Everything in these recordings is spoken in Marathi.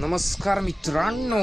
नमस्कार मित्रांनो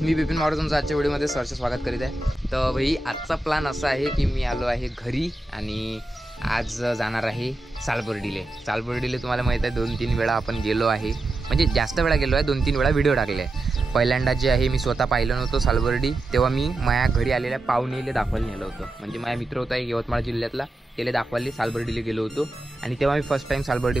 मी बिपिन मावडे तुमचं आजच्या व्हिडिओमध्ये सरचं स्वागत करीत आहे. तर भाई आजचा प्लॅन असा आहे की मी आलो आहे घरी आणि आज जाणार आहे सालबर्डीले. सालबर्डीले तुम्हाला माहीत आहे दोन तीन वेळा आपण गेलो आहे. म्हणजे जास्त वेळा गेलो आहे दोन तीन वेळा व्हिडिओ टाकले आहे. पहिल्यांदा जे आहे मी स्वतः पाहिलं नव्हतं सालबर्डी तेव्हा मी माझ्या घरी आलेल्या पाहुणेले दाखवायला नेलं होतं. म्हणजे माझा मित्र होता एक यवतमाळ जिल्ह्यातला त्याला दाखवायला सालबर्डीला गेलो होतो. आणि तेव्हा मी फर्स्ट टाईम सालबर्डी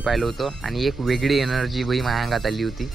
पाहिलं होतं. आणि एक वेगळी एनर्जी बाई माझ्या अंगात आली होती.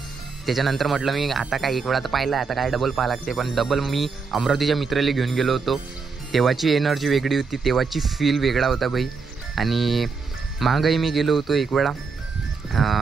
त्याच्यानंतर म्हटलं मी आता काय एक वेळा तर पाहिला आता काय डबल पाहा लागते. पण डबल मी अमरावतीच्या मित्राला घेऊन गेलो होतो. तेव्हाची एनर्जी वेगळी होती तेव्हाची फील वेगळा होता बाई. आणि महागाई मी गेलो होतो एक वेळा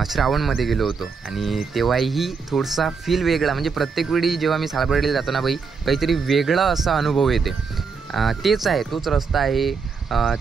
श्रावणमध्ये गेलो होतो. आणि तेव्हाही थोडासा फील वेगळा म्हणजे प्रत्येक वेळी जेव्हा मी सालबर्डीला जातो ना बाई काहीतरी वेगळा असा अनुभव येते. तेच आहे तोच रस्ता आहे.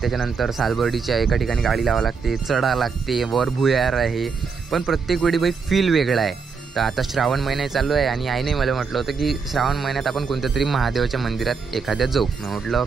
त्याच्यानंतर सालबर्डीच्या एका ठिकाणी गाडी लावावी लागते चढा लागते वर भुयार आहे. पण प्रत्येक वेळी बाई फील वेगळा आहे. तर आता श्रावण महिना चालू आहे आणि आईने मला म्हटलं होतं की श्रावण महिन्यात आपण कोणत्या तरी महादेवाच्या मंदिरात एखाद्या जाऊ. मी म्हटलं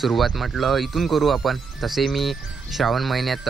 सुरुवात म्हटलं इथून करू आपण. तसे मी श्रावण महिन्यात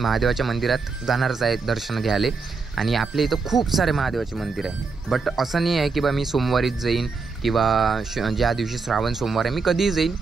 महादेवाच्या मंदिरात जाणारच आहे दर्शन घ्यायला. आणि आपल्या इथं खूप सारे महादेवाचे मंदिर आहे. बट असं नाही आहे की बा मी सोमवारीच जाईन किंवा श ज्या दिवशी श्रावण सोमवार आहे मी कधीही जाईन.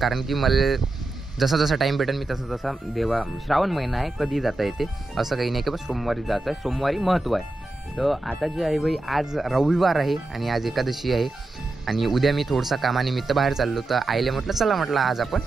कारण की मला जसा जसा टाईम भेटेल मी तसा तसा देवा श्रावण महिना आहे कधी जाता येते. असं काही नाही की बा सोमवारी जायचं आहे. सोमवारी महत्त्व आहे. तर आता जे आहे बाई आज रविवार आहे आणि आज एकादशी आहे. आणि उद्या मी थोडसा कामानिमित्त बाहेर चाललो तर आईले म्हटलं चला म्हटलं आज आपण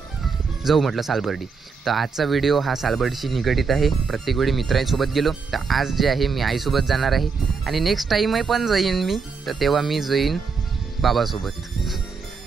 जाऊ म्हटलं सालबर्डी. तर आजचा व्हिडिओ हा सालबर्डीशी निगडीत आहे. प्रत्येक वेळी मित्रांसोबत गेलो. तर आज जे आहे मी आईसोबत जाणार आहे. आणि नेक्स्ट टाईमही पण जाईन मी. तर तेव्हा मी जाईन बाबासोबत.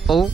पाहू.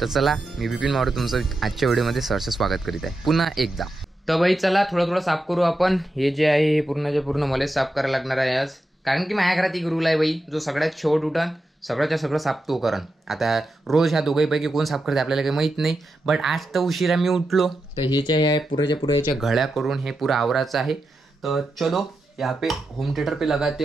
तर चला मी बिपिन मावडे तुमचं आजच्या व्हिडिओमध्ये सरचं स्वागत करीत आहे. पुन्हा एकदा. तर बाई चला थोडं थोडं साफ करू आपण. हे जे आहे हे पूर्णचे पूर्ण मलाच साफ करायला लागणार आहे आज. कारण की माझ्या घरात एक रूल आहे बाई जो सगळ्यात शेवट उठन सगळ्याच्या सगळं साफ तो करण. आता रोज ह्या दोघांपैकी कोण साफ करते आपल्याला काही माहीत नाही बट आज तर उशिरा मी उठलो. तर हे ह्या पुराच्या पुराच्या घड्या करून हे पुरं आवराचं आहे. तर चलो यहाँ पे होम थिएटर पे लगाते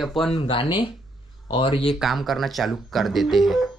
अपन गाने और ये काम करना चालू कर देते हैं.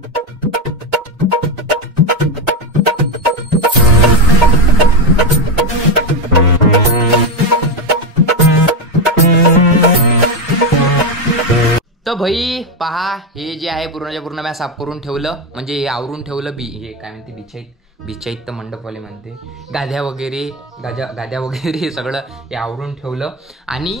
भाई पहा हे जे आहे पूर्णच्या पूर्ण मॅ साफ करून ठेवलं. म्हणजे हे आवरून ठेवलं बी हे काय म्हणते बिछाईत बिछाईत तर मंडपवाले म्हणते. गाद्या वगैरे गाद्या गाद्या वगैरे हे सगळं हे आवरून ठेवलं. आणि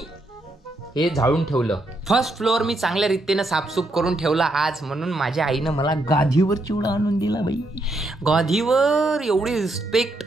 हे झाडून ठेवलं. फर्स्ट फ्लोअर मी चांगल्या रीतीनं साफसूफ करून ठेवला आज. म्हणून माझ्या आईनं मला गादीवर चिवडा आणून दिला बाई. गादीवर एवढी रिस्पेक्ट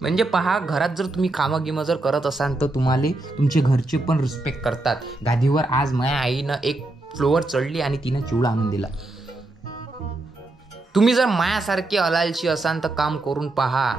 म्हणजे पहा घरात जर तुम्ही कामं गिमं जर करत असाल तर तुम्हाला तुमचे घरचे पण रिस्पेक्ट करतात. गादीवर आज माझ्या आईनं एक फ्लोअर चढली आणि तिनं चिवडा आणून दिला. तुम्ही जर मायासारखे अलालशी असाल तर काम करून पहा.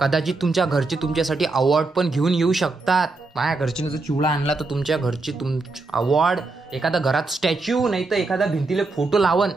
कदाचित तुमच्या घरचे तुमच्यासाठी अवॉर्ड पण घेऊन येऊ शकतात. माझ्या घरचीनं जर चिवडा आणला तर तुमच्या घरचे तुम अवॉर्ड एखादा घरात स्टॅच्यू नाही तर एखादा भिंतीला फोटो लावन.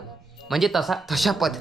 म्हणजे तसा तशा पद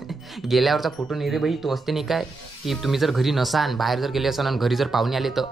गेल्यावरचा फोटो नाही रे बाई तो असते नाही काय? की तुम्ही जर घरी नसान बाहेर जर गेले असाल आणि घरी जर पाहुणे आले तर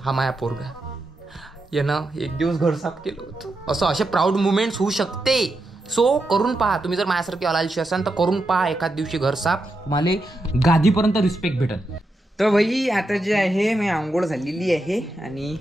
हा माया पोरगा. यानं एक दिवस घर साफ केलं होतं. असं असे प्राऊड मुमेंट्स होऊ शकते. सो करून पहा. तुम्ही जर माझ्यासारखी अलालशी असाल तर करून पहा. एखाद दिवशी घर साफ. तुम्हाला गादीपर्यंत रिस्पेक्ट भेटल. तर भाई आता जे आहे मी आंघोळ झालेली आहे आणि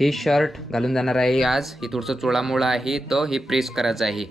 हे शर्ट घालून जाणार आहे आज. हे थोडंसं चोळामोळा आहे तर हे प्रेस करायचं आहे.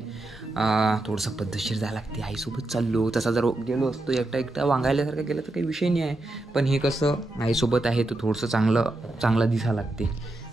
थोडंसं पद्धतशीर जायला लागते. आईसोबत चाललो. तसा जर गेलो असतो एकटा एकटा वांगायल्यासारखं गेलं तर काही विषय नाही आहे. पण हे कसं आईसोबत आहे तर थोडंसं चांगलं चांगलं दिसा लागते.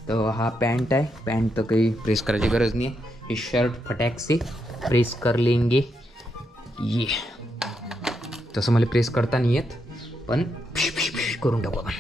तर हा पॅन्ट आहे. पॅन्ट तर काही प्रेस करायची गरज नाही आहे हे शर्ट फटॅक से प्रेस कर लेंगे. ये तसं मला प्रेस करता नाही येत. पण करून टाकू आपण.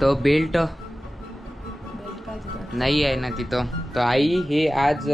तर बेल्ट नाही आहे ना तिथं. तर आई हे आज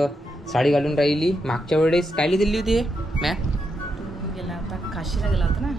साडी घालून राहिली. मागच्या वेळेस कायली दिली होती हे? मॅ गेला होता. काशीला गेला होता ना?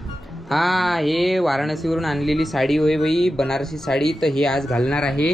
हा हे वाराणसीवरून आणलेली साडी होय बाई बनारसी साडी. तर हे आज घालणार आहे.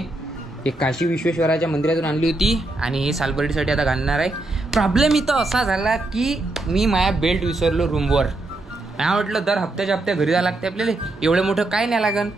हे काशी विश्वेश्वराच्या मंदिरातून आणली होती आणि हे सालबर्डीसाठी आता घालणार आहे. प्रॉब्लेम इथं असा झाला की मी माझ्या बेल्ट विसरलो रूमवर मला म्हटलं दर हप्त्याच्या हप्त्या घरी जायला लागते आपल्याला. एवढं मोठं काय नाही लागन.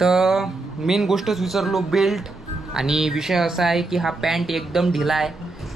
तर मेन गोष्टच विसरलो बेल्ट आणि विषय असा आहे की हा पॅन्ट एकदम ढिला आहे.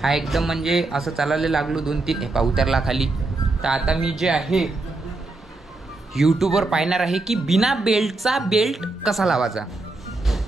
हा एकदम म्हणजे असं चालायला लागलो दोन तीन हे उतरला खाली. तर आता मी जे आहे यूट्यूबवर पाहणार आहे की बिना बेल्टचा बेल्ट कसा लावायचा?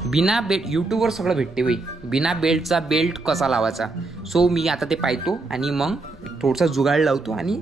बिना बेल्ट यूट्यूबवर सगळं भेटते बाई. बिना बेल्टचा बेल्ट कसा लावायचा? सो मी आता ते पाहतो आणि मग थोडंसं जुगाड लावतो आणि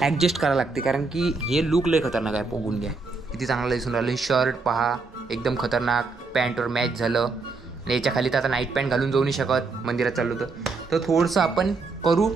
ॲडजस्ट करावं लागते. कारण की हे लुक लय खतरनाक आहे. बघून घ्या. किती चांगलं दिसून राहिलं. शर्ट पहा. एकदम खतरनाक. पॅन्टवर मॅच झालं. याच्याखाली याच्या खाली तर आता नाईट पॅन्ट घालून जाऊ नाही शकत. मंदिरात चाललो तर. तर थोडंसं आपण करू.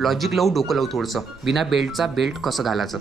लॉजिक लावू डोकं लावू थोडंसं. बिना बेल्टचा बेल्ट कसं घालायचं?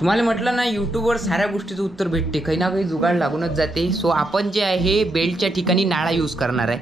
तुम्हाला म्हटलं ना यूट्यूबवर साऱ्या गोष्टीचं उत्तर भेटते. काही ना काही जुगाड लागूनच जाते. सो आपण जे आहे बेल्टच्या ठिकाणी नाळा यूज करणार आहे.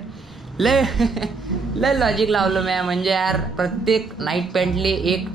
लय लय लॉजिक लावलं मॅ म्हणजे यार प्रत्येक नाईट पॅन्टले एक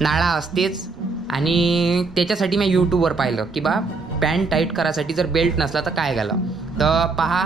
नाळा असतेच. आणि त्याच्यासाठी मी यूट्यूबवर पाहिलं की बा पॅन्ट टाईट करायसाठी जर बेल्ट नसला तर काय घाला तर पहा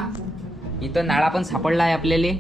इथं नाळा पण सापडला आहे आपल्याला.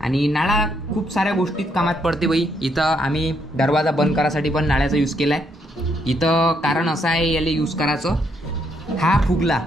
आणि नाळा खूप साऱ्या गोष्टीत कामात पडते बाई. इथं आम्ही दरवाजा बंद करायसाठी पण नाळ्याचा यूज केला आहे इथं कारण असं आहे याला यूज करायचं. हा फुगला.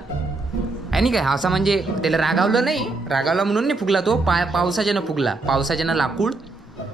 आहे नाही काय असा म्हणजे त्याला रागावलं नाही. रागावलं म्हणून नाही फुगला तो. पा पावसाच्यानं फुगला. पावसाच्यानं लाकूड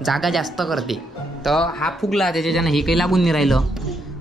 जागा जास्त करते. तर हा फुगला. त्याच्याच्यानं हे काही लागून नाही राहिलं.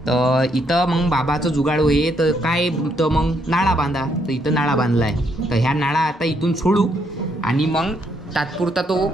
तर इथं मग बाबाचं जुगाड होय. तर काय? तर मग नाळा बांधा. तर इथं नाळा बांधला आहे तर ह्या नाळा आता इथून सोडू. आणि मग तात्पुरता तो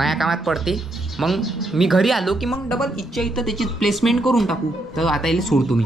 माया कामात पडते. मग मी घरी आलो की मग डबल इच्छा इथं त्याची प्लेसमेंट करून टाकू. तर आता याला सोडतो मी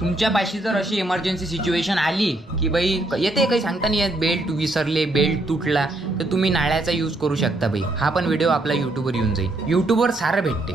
तुमच्या पाशी जर अशी इमर्जन्सी सिच्युएशन आली की बाई येते काही सांगता नाही येत. बेल्ट विसरले बेल्ट तुटला तर तुम्ही नाळ्याचा यूज करू शकता बाई. हा पण व्हिडिओ आपला यूट्यूबवर येऊन जाईल. यूट्यूबवर सारं भेटते.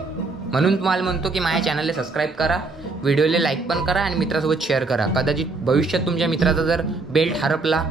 म्हणून तुम्हाला म्हणतो की माझ्या चॅनलला सबस्क्राईब करा. व्हिडिओला लाईक पण करा आणि मित्रासोबत शेअर करा. कदाचित भविष्यात तुमच्या मित्राचा जर बेल्ट हरपला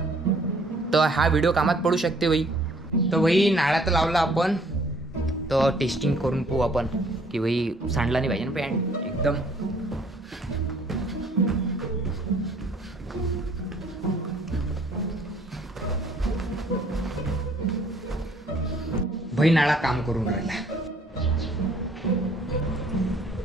तर हा व्हिडिओ कामात पडू शकते बाई. तर बाई नाळ्यात लावला आपण. तर टेस्टिंग करून पाहू आपण. की भाई सांडला नाही पाहिजे ना पॅन्ट एकदम. भाई नाळा काम करून राहिला.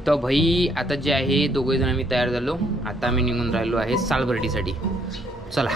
तर भाई आता जे आहे दोघे जण आम्ही तयार झालो. आता आम्ही निघून राहिलो आहे सालबर्डीसाठी चला.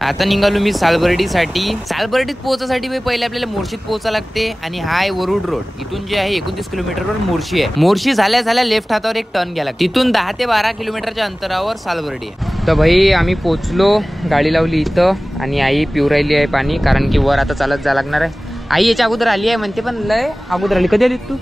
आता निघालो मी सालबर्डीसाठी. सालबर्डीत पोहोचासाठी भाई पहिले आपल्याला मोर्शीत पोहोचा लागते आणि हा आहे वरुड रोड. इथून जे आहे एकोणतीस किलोमीटरवर मोर्शी आहे. मोर्शी झाल्या झाल्या लेफ्ट हातावर एक टर्न घ्यायला तिथून दहा ते बारा किलोमीटरच्या अंतरावर सालबर्डी आहे. तर भाई आम्ही पोचलो गाडी लावली इथं आणि आई पिऊ राहिली आहे पाणी कारण की वर आता चालत जा लागणार आहे. आई याच्या अगोदर आली आहे म्हणते पण लय अगोदर आली. कधी आली तू?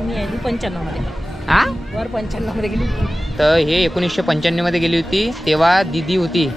मी आली पंच्याण्णवमध्ये हा वर पंच्याण्णवमध्ये गेली तर हे एकोणीसशे पंच्याण्णवमध्ये गेली होती तेव्हा दिदी होती.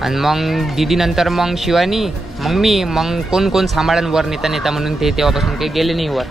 आणि मग दिदी नंतर मग शिवानी मग मी मग कोण कोण सांभाळन वर नेता नेता म्हणून ते तेव्हापासून काही गेले नाही वर.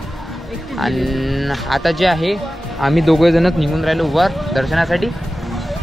आणि आता जे आहे आम्ही दोघे जणच निघून राहिलो वर दर्शनासाठी.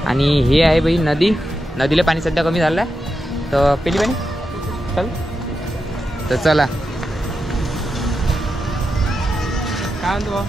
आणि हे आहे बाई नदी नदीला पाणी सध्या कमी झालं आहे तर पेली पाणी चल. तर चला. काय म्हणतो?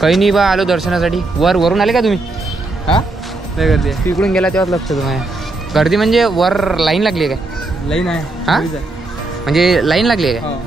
काही नाही बा आलो दर्शनासाठी. वर वरून आले का तुम्ही? हा? गर्दी आहे. तिकडून गेला तेव्हाच लक्ष तुम्हाला गर्दी म्हणजे वर लाईन लागली आहे काय? लई नाही हा? आहे. म्हणजे लाईन लागली आहे काय? हो.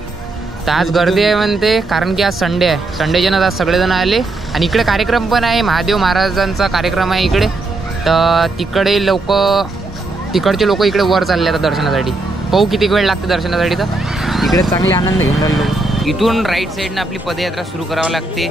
तर आज गर्दी आहे म्हणते कारण की आज संडे आहे. संडेच्या आज सगळेजण आले. आणि इकडे कार्यक्रम पण आहे महादेव महाराजांचा कार्यक्रम आहे इकडे. तर तिकडे लोक तिकडचे लोक इकडे वर चालले आता दर्शनासाठी. पाहू किती वेळ लागते दर्शनासाठी तर. इकडे चांगले आनंद घेऊन राहिले इथून राईट साईडनं आपली पदयात्रा सुरू करावं लागते.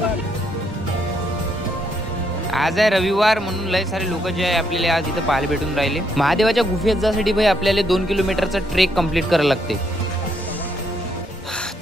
आज आहे रविवार म्हणून लय सारे लोक जे आहे आपल्याला आज इथं पाहायला भेटून राहिले. महादेवाच्या गुफेत जासाठी भाई आपल्याला दोन किलोमीटरचा ट्रेक कंप्लीट करायला लागते.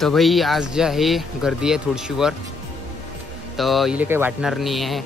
तर भाई आज जे आहे गर्दी आहे थोडीशी वर तर इले काही वाटणार नाही आहे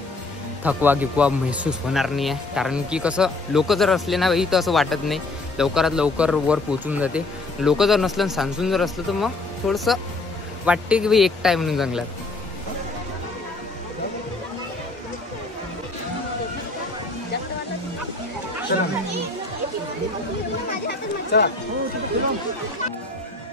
थकवा गिकवा महसूस होणार नाही आहे कारण की कसं लोक जर असले ना भाई तर असं वाटत नाही. लवकरात लवकर वर पोचून जाते. लोक जर नसलं आणि सांसून जर असलं तर मग थोडंसं वाटते की भाई एकटा आहे म्हणून जंगलात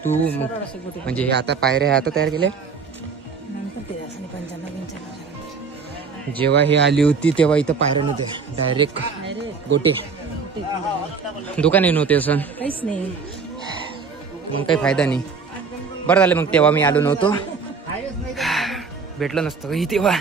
तू मग- म्हणजे हे आता पायऱ्या आता तयार केल्या जेव्हा हे आली होती तेव्हा इथं पायऱ्या नव्हते डायरेक्ट गोटे. दुकान दुकानही नव्हते हो असं काहीच नाही मग काही फायदा नाही. बरं झालं मग तेव्हा मी आलो नव्हतो. भेटलं नसतं. काही तेव्हा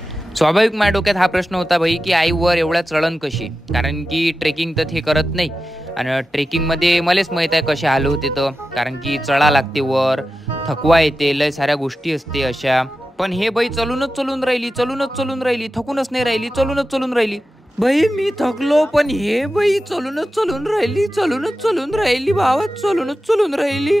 स्वाभाविक माझ्या डोक्यात हा प्रश्न होता भाई की आईवर एवढ्या चळण कशी? कारण की ट्रेकिंग तर हे करत नाही. आणि ट्रेकिंगमध्ये मलाच माहीत आहे कसे हाल होते तर. कारण की चढा लागते वर थकवा येते लय साऱ्या गोष्टी असते अशा. पण हे बाई चलूनच चलून राहिली चलूनच चलून राहिली थकूनच नाही राहिली चलूनच चलून राहिली. बाई मी थकलो पण हे बाई चलूनच चलून राहिली चलूनच चलून राहिली भावात चलूनच चलून राहिली.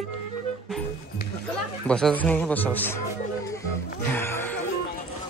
बसच नाही बसस बस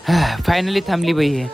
फायनली थांबली बाई हे.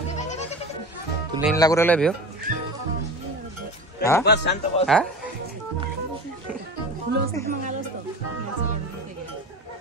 तू लेन लागू राहिला भेव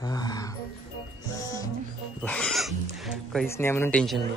काहीच नाही म्हणून टेन्शन नाही.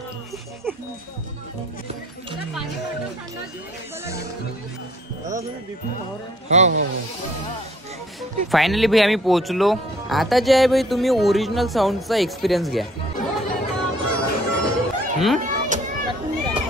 फायनली भाई आम्ही पोहोचलो. आता जे आहे भाई तुम्ही ओरिजिनल साऊंडचा एक्सपिरियन्स घ्या. हम्म?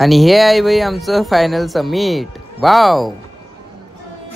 आणि हे आहे भाई आमचं फायनल समीट वाव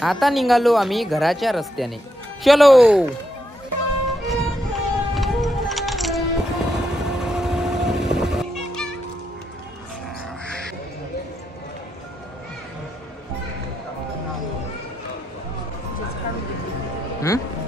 आता निघालो आम्ही घराच्या रस्त्याने. चलो. हम्म?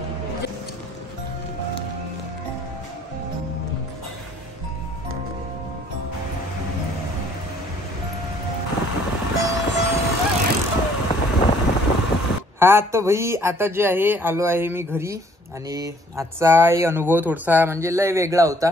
हा तर भाई आता जे आहे आलो आहे मी घरी. आणि आजचाही अनुभव थोडासा म्हणजे लय वेगळा होता.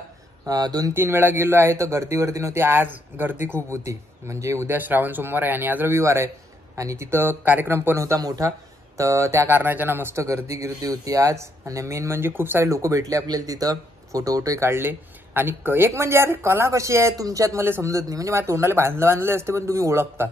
दोन तीन वेळा गेलो आहे तर गर्दी वर्दी नव्हती. आज गर्दी खूप होती. म्हणजे उद्या श्रावण सोमवार आहे आणि आज रविवार आहे. आणि तिथं कार्यक्रम पण होता मोठा. तर त्या कारणाच्या ना मस्त गर्दी गिर्दी होती आज. आणि मेन म्हणजे खूप सारे लोक भेटले आपल्याला तिथं. फोटो वोटोही काढले. आणि एक म्हणजे अरे कला कशी आहे? तुमच्यात मला समजत नाही. म्हणजे माझ्या तोंडाला बांधलं बांधले असते पण तुम्ही ओळखता.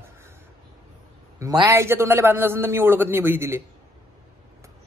माया आईच्या तोंडाला बांधलं असेल तर मी ओळखत नाही बही दिले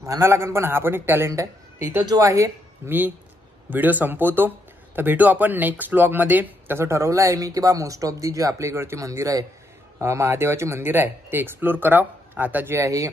माना लागण पण हा पण एक टॅलेंट आहे. तर इथं जो आहे मी व्हिडिओ संपवतो. तर भेटू आपण नेक्स्ट ब्लॉगमध्ये तसं ठरवलं आहे मी की बा मोस्ट ऑफ दी जे आपल्या इकडचे मंदिर आहे महादेवाचे मंदिर आहे ते एक्सप्लोर कराव. आता जे आहे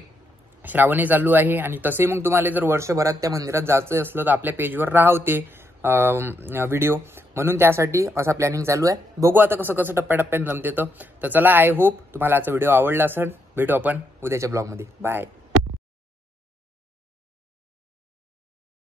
श्रावणी चालू आहे आणि तसे मग तुम्हाला जर वर्षभरात त्या मंदिरात जायचं असलं तर आपल्या पेजवर राहते व्हिडिओ. म्हणून त्यासाठी असा प्लॅनिंग चालू आहे. बघू आता कसं कसं टप्प्याटप्प्याने जमते तर चला आय होप तुम्हाला आजचा व्हिडिओ आवडला असेल. भेटू आपण उद्याच्या ब्लॉगमध्ये बाय